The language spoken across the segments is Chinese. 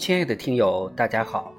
亲爱的听友，大家好！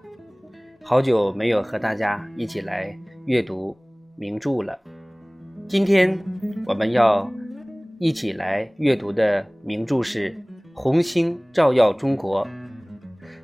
好久没有和大家一起来阅读名著了。今天我们要一起来阅读的名著是《红星照耀中国》。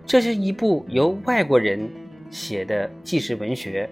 这是一部由外国人写的纪实文学，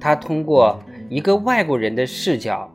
他通过一个外国人的视角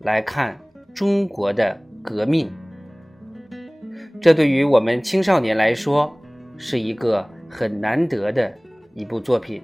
来看中国的革命。这对于我们青少年来说是一个很难得的一部作品，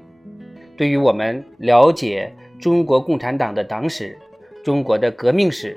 对于我们了解中国共产党的党史、中国的革命史，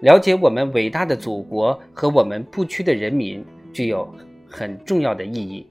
了解我们伟大的祖国和我们不屈的人民，具有很重要的意义。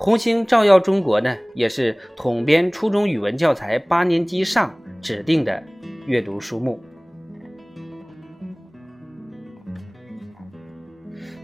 《红星照耀中国》呢，也是统编初中语文教材八年级上指定的阅读书目。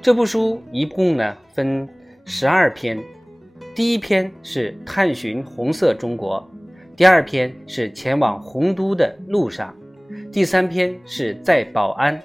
这部书一共呢分十二篇，第一篇是探寻红色中国，第二篇是前往洪都的路上，第三篇是在保安，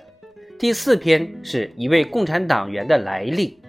第四篇是一位共产党员的来历，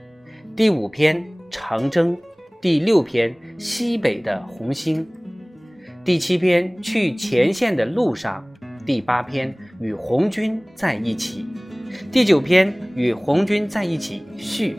第五篇长征，第六篇西北的红星，第七篇去前线的路上，第八篇与红军在一起。第九篇与红军在一起续，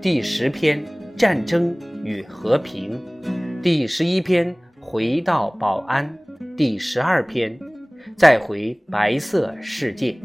第十篇战争与和平，第十一篇回到保安，第十二篇再回白色世界。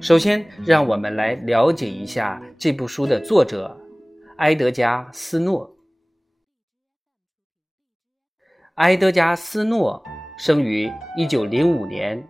首先，让我们来了解一下这部书的作者埃德加·斯诺。埃德加·斯诺。生于一九零五年，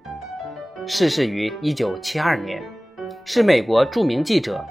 逝世于一九七二年，是美国著名记者。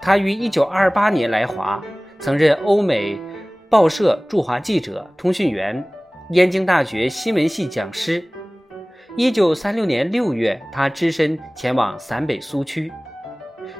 他于一九二八年来华，曾任欧美报社驻华记者、通讯员，燕京大学新闻系讲师。一九三六年六月，他只身前往陕北苏区，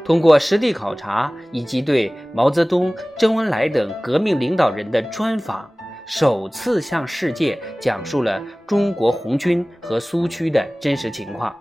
通过实地考察以及对毛泽东、周恩来等革命领导人的专访。首次向世界讲述了中国红军和苏区的真实情况，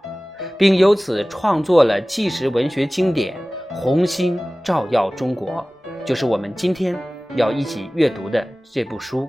并由此创作了纪实文学经典《红星照耀中国》，就是我们今天要一起阅读的这部书，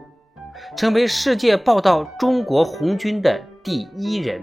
成为世界报道中国红军的第一人。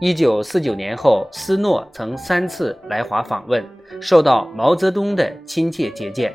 一九四九年后，斯诺曾三次来华访问，受到毛泽东的亲切接见。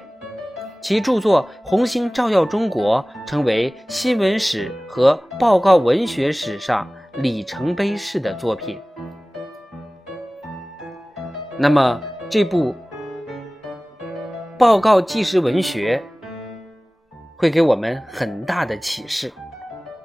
其著作《红星照耀中国》成为新闻史和报告文学史上里程碑式的作品。那么，这部报告纪实文学会给我们很大的启示，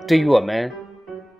对于我们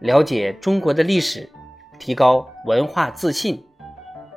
了解中国的历史、提高文化自信，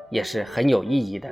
也是很有意义的。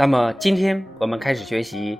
那么，今天我们开始学习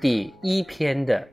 第一篇的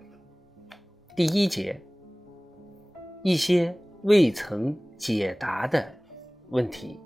第一节，一些未曾解答的问题。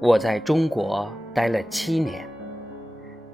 我在中国待了七年，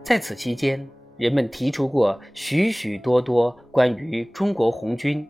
在此期间，人们提出过许许多多关于中国红军、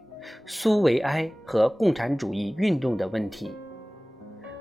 苏维埃和共产主义运动的问题。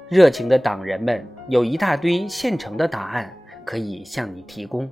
热情的党人们有一大堆现成的答案可以向你提供，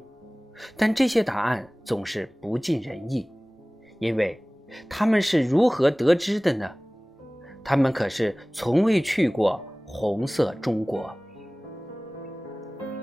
但这些答案总是不尽人意，因为他们是如何得知的呢？他们可是从未去过红色中国。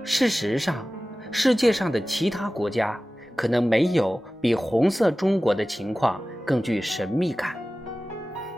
事实上，世界上的其他国家可能没有比红色中国的情况更具神秘感。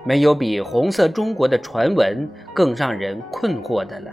没有比红色中国的传闻更让人困惑的了。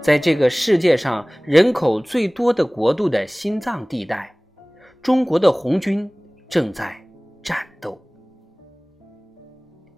在这个世界上人口最多的国度的心脏地带，中国的红军正在战斗。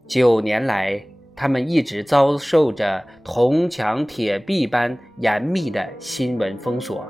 九年来，他们一直遭受着铜墙铁壁般严密的新闻封锁，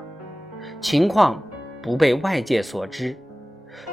情况不被外界所知。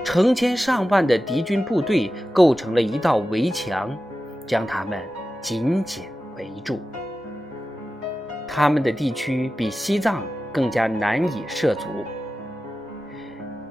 成千上万的敌军部队构成了一道围墙，将他们紧紧围住。他们的地区比西藏更加难以涉足。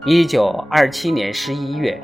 一九二七年十一月，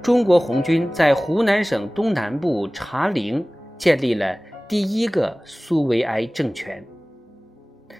中国红军在湖南省东南部茶陵建立了第一个苏维埃政权。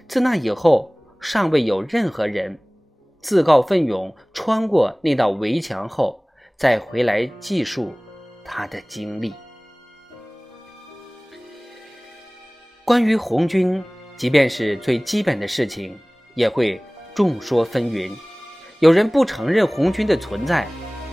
自那以后，尚未有任何人自告奋勇穿过那道围墙后再回来记述他的经历。关于红军。即便是最基本的事情，也会众说纷纭。有人不承认红军的存在，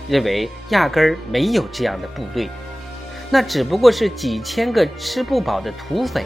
认为压根儿没有这样的部队，那只不过是几千个吃不饱的土匪。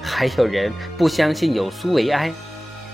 还有人不相信有苏维埃，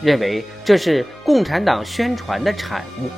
认为这是共产党宣传的产物。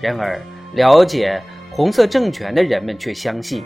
然而，了解红色政权的人们却相信，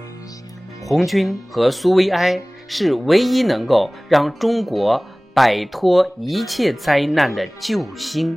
红军和苏维埃。是唯一能够让中国摆脱一切灾难的救星。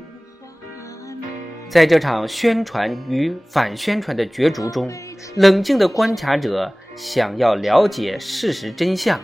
在这场宣传与反宣传的角逐中，冷静的观察者想要了解事实真相，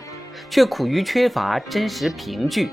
却苦于缺乏真实凭据。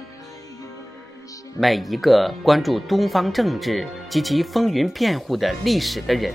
每一个关注东方政治及其风云变幻的历史的人，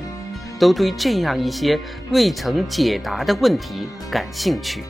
都对这样一些未曾解答的问题感兴趣。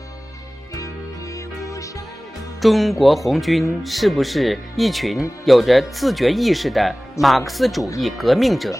中国红军是不是一群有着自觉意识的马克思主义革命者，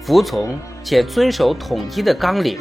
服从且遵守统一的纲领，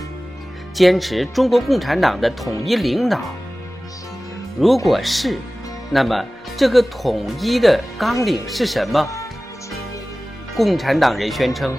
坚持中国共产党的统一领导？如果是，那么这个统一的纲领是什么？共产党人宣称，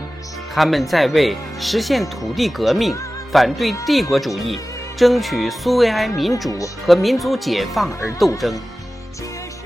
他们在为实现土地革命、反对帝国主义。争取苏维埃民主和民族解放而斗争，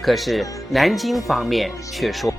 可是南京方面却说，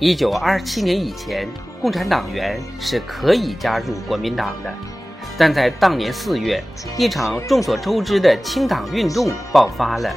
一九二七年以前，共产党员是可以加入国民党的，但在当年四月，一场众所周知的清党运动爆发了，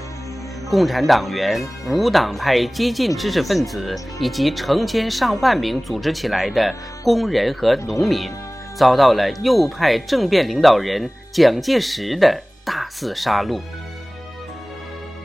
共产党员、无党派激进知识分子以及成千上万名组织起来的工人和农民。遭到了右派政变领导人蒋介石的大肆杀戮。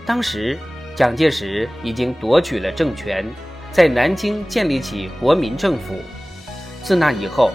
当时，蒋介石已经夺取了政权，在南京建立起国民政府。自那以后，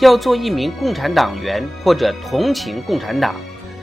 要做一名共产党员或者同情共产党，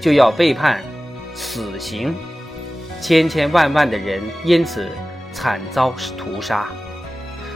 就要被判死刑，千千万万的人因此惨遭屠杀。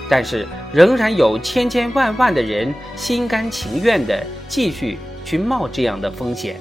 但是，仍然有千千万万的人心甘情愿地继续去冒这样的风险。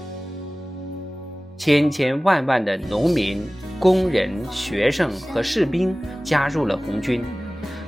千千万万的农民、工人、学生和士兵加入了红军，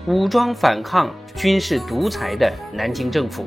武装反抗军事独裁的南京政府。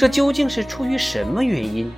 这究竟是出于什么原因？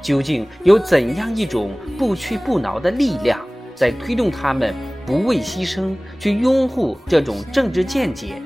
究竟有怎样一种不屈不挠的力量？在推动他们不畏牺牲去拥护这种政治见解。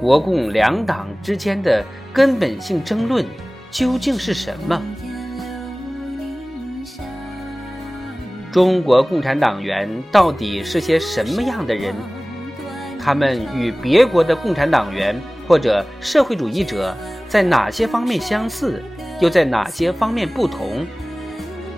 国共两党之间的根本性争论究竟是什么？中国共产党员到底是些什么样的人？他们与别国的共产党员或者社会主义者在哪些方面相似，又在哪些方面不同？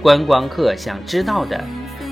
观光客想知道的。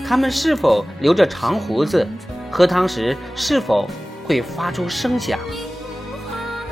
他们是否留着长胡子？喝汤时是否会发出声响？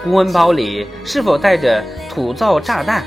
公文包里是否带着土造炸弹？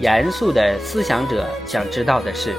严肃的思想者想知道的是，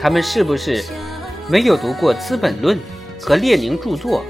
他们是不是没有读过《资本论》和列宁著作？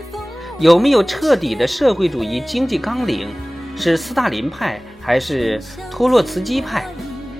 有没有彻底的社会主义经济纲领？是斯大林派还是托洛茨基派？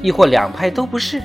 亦或两派都不是？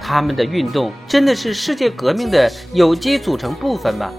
他们的运动真的是世界革命的有机组成部分吗？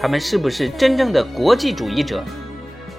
他们是不是真正的国际主义者？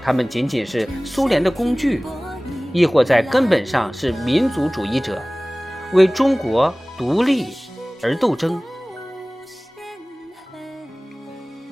他们仅仅是苏联的工具，亦或在根本上是民族主义者，为中国独立而斗争？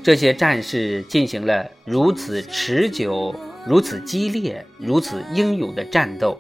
这些战士进行了如此持久、如此激烈、如此英勇的战斗，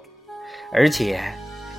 而且。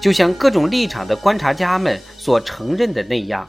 就像各种立场的观察家们所承认的那样，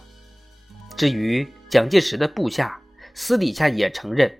至于蒋介石的部下，私底下也承认，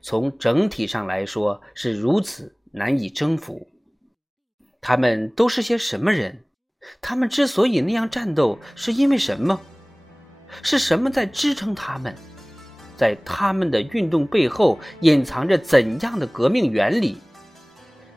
从整体上来说是如此难以征服。他们都是些什么人？他们之所以那样战斗，是因为什么？是什么在支撑他们？在他们的运动背后隐藏着怎样的革命原理？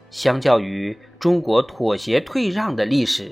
相较于中国妥协退让的历史，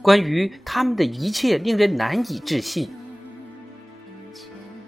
关于他们的一切令人难以置信。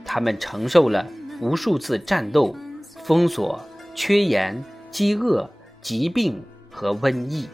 他们承受了无数次战斗、封锁、缺盐、饥饿、疾病和瘟疫，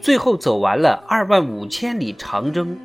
最后走完了二万五千里长征，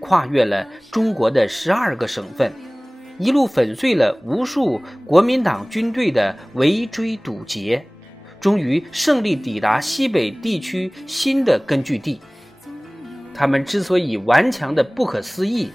跨越了中国的十二个省份。一路粉碎了无数国民党军队的围追堵截，终于胜利抵达西北地区新的根据地。他们之所以顽强的不可思议，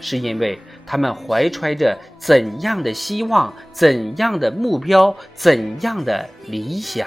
是因为他们怀揣着怎样的希望、怎样的目标、怎样的理想？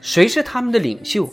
谁是他们的领袖？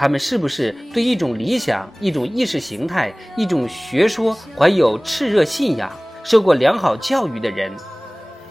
他们是不是对一种理想、一种意识形态、一种学说怀有炽热信仰、受过良好教育的人？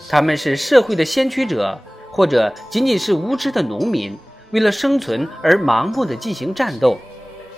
他们是社会的先驱者，或者仅仅是无知的农民，为了生存而盲目的进行战斗？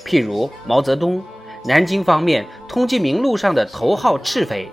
譬如毛泽东，南京方面通缉名录上的头号赤匪，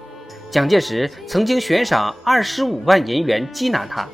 蒋介石曾经悬赏二十五万银元缉拿他，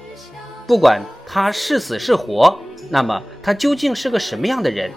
不管他是死是活。那么他究竟是个什么样的人？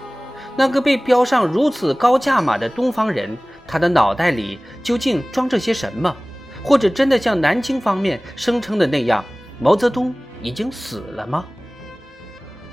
那个被标上如此高价码的东方人，他的脑袋里究竟装着些什么？或者真的像南京方面声称的那样，毛泽东已经死了吗？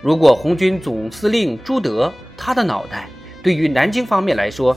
如果红军总司令朱德他的脑袋对于南京方面来说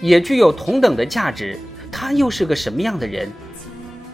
也具有同等的价值，他又是个什么样的人？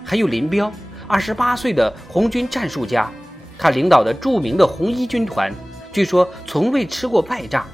还有林彪，二十八岁的红军战术家。他领导的著名的红一军团，据说从未吃过败仗。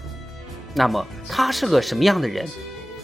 那么他是个什么样的人？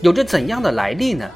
有着怎样的来历呢？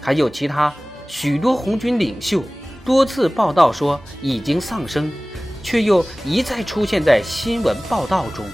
还有其他许多红军领袖，多次报道说已经丧生，却又一再出现在新闻报道中，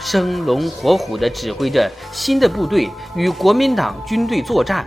生龙活虎地指挥着新的部队与国民党军队作战。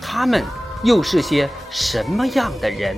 他们又是些什么样的人？